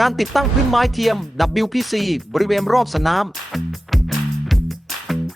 การติดตั้งพื้นไม้เทียม WPC บริเวณรอบสนาม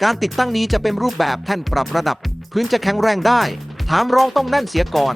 การติดตั้งนี้จะเป็นรูปแบบแท่นปรับระดับ พื้นจะแข็งแรงได้ ถามรองต้องแน่นเสียก่อน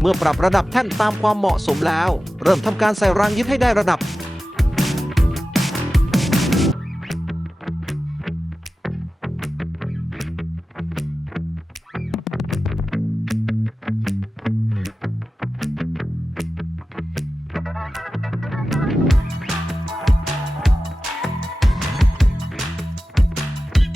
เมื่อปรับระดับแท่นตามความเหมาะสมแล้ว เริ่มทำการใส่รางยึดให้ได้ระดับ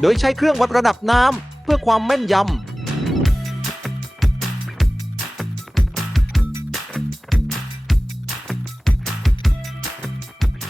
โดยใช้เครื่องวัดระดับน้ำเพื่อความแม่นยำ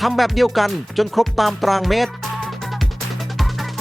ทำแบบเดียวกันจนครบตามตารางเมตร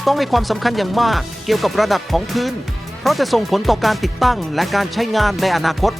ต้องให้ความสำคัญอย่างมากเกี่ยวกับระดับของพื้น เพราะจะส่งผลต่อการติดตั้งและการใช้งานในอนาคต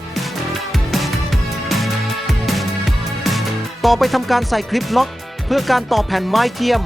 ต่อไปทำการใส่คลิปล็อก เพื่อการต่อแผ่นไม้เทียม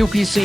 WPC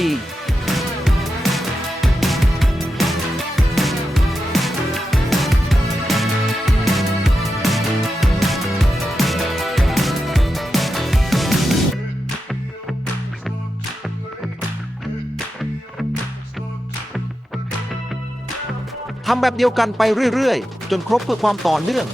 ทำแบบเดียวกันไปเรื่อยๆ จนครบเพื่อความต่อเนื่อง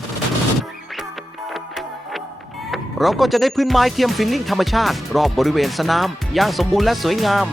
เราก็จะได้พื้นไม้เทียมฟิลลิ่งธรรมชาติ รอบบริเวณสนามอย่างสมบูรณ์และสวยงาม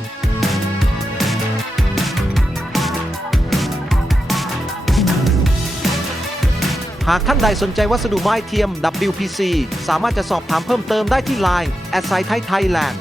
หากท่านใดสนใจวัสดุไม้เทียม WPC สามารถจะสอบถามเพิ่มเติมได้ที่ Line แอดไซไทยไทยแลนด์